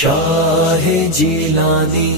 शाह जिलानी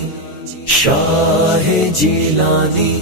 शाह जिलानी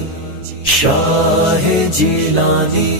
शाह जिलानी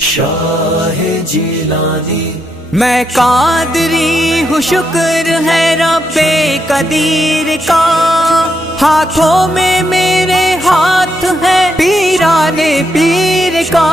शाह जिलानी। मैं कादरी हूँ शुक्र है रबे कदीर का। हाथों में मेरे हाथ है पीराने पीर का।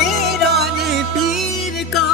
पीराने पीर का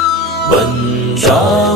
बंदा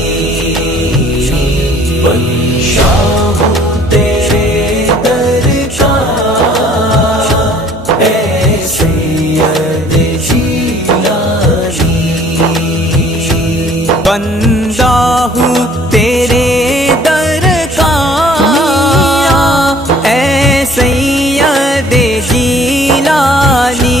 सैयद जीलानी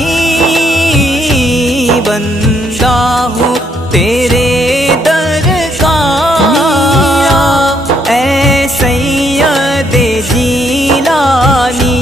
बंदा हूँ तेरे दर का ऐ सैयद जीलानी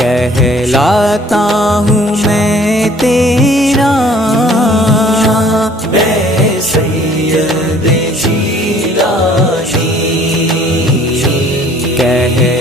कहलाता हूँ मैं तेरा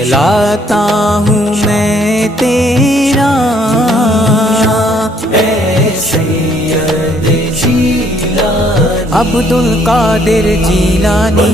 कहलाता हूँ मैं तेरा। अब्दुल कादिर जीलानी।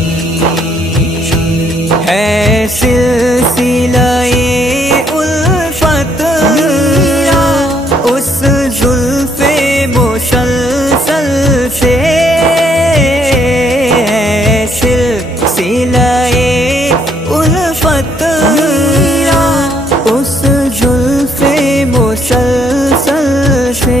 से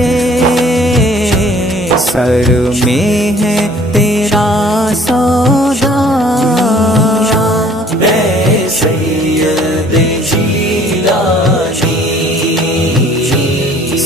सर में है तेरा सौदा।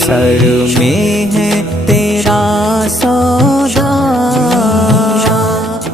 सर में है तेरा सौदा।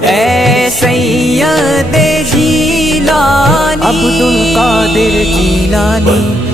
ऐ सैयद जीलानी अब्दुल कादिर जीलानी।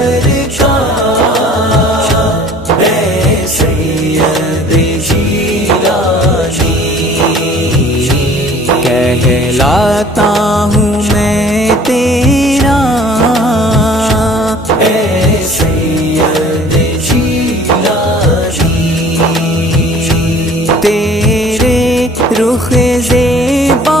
रुख जेबा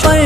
पर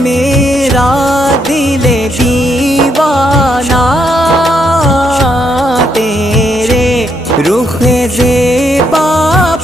मेरा दिल दीवाना। तेरे रुख जेबा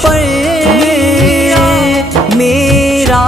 पर मेरा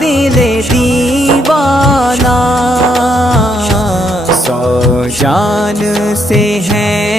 दिल दीवाना। सौ जान से है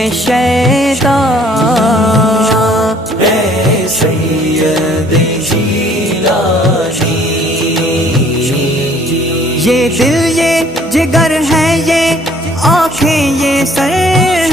ये दिल, ये जिगर है, ये आँखें, ये सर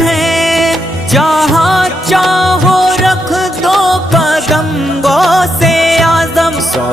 है। जहाँ चाहो रख दो कदम गो से आज़म। सौ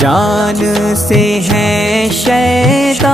जान से है सैयद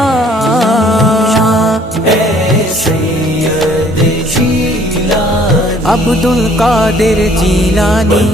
अब्दुल कादिर जीलानी।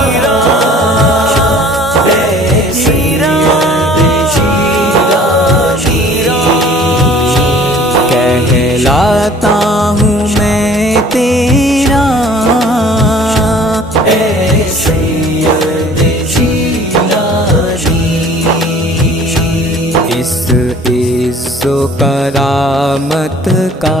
करामत का।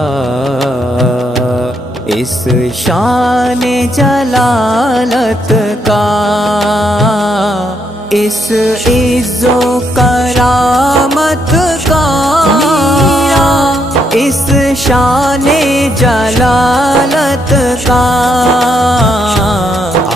इस शान जलालत का। इस इज्जो करामत का। इस शान जलालत का।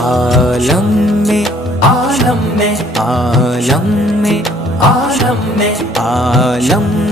आलम में आलम में आलम में आलम में, आलम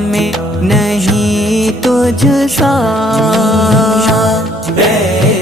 में नहीं तुझसा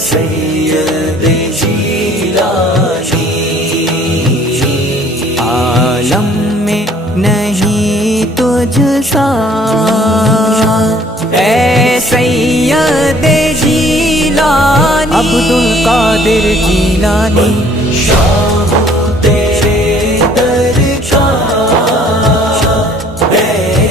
सैयद जीलानी आलम में नहीं तुझसा। ऐ सैयद जीलानी अब्दुल कादिर जीलानी। शाह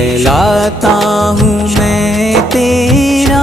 कहलाता हूँ मैं तेरा।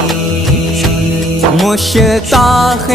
जीलानी मुश्ताक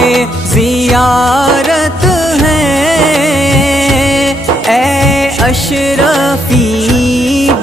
जियारत है। ए अशरफी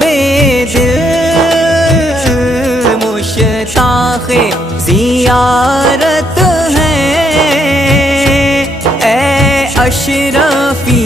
बेदिल मुश्ताक जियारत अशरफी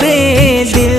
बेदिल।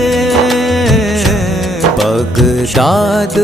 बगदाद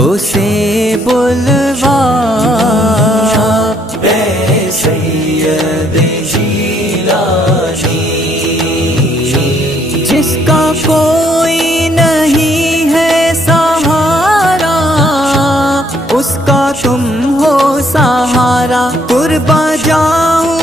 उसे बुलवा। जिसका कोई नहीं है सहारा उसका तुम हो सहारा। कुर्बा जाऊँ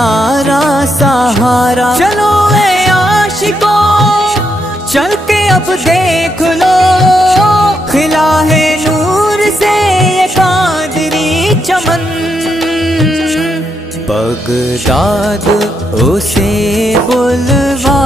प्यारा सहारा। चलो ऐ आशिको, चल के अब देख लो। खिला है नूर से ये कादरी चमन। बगदाद उसे बुलवा।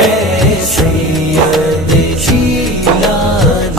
ए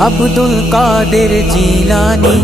अब्दुल कादिर जीलानी।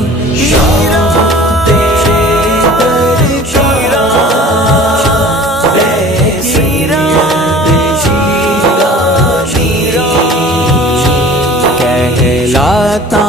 जीलानी कहलाता हूँ मैं तेरा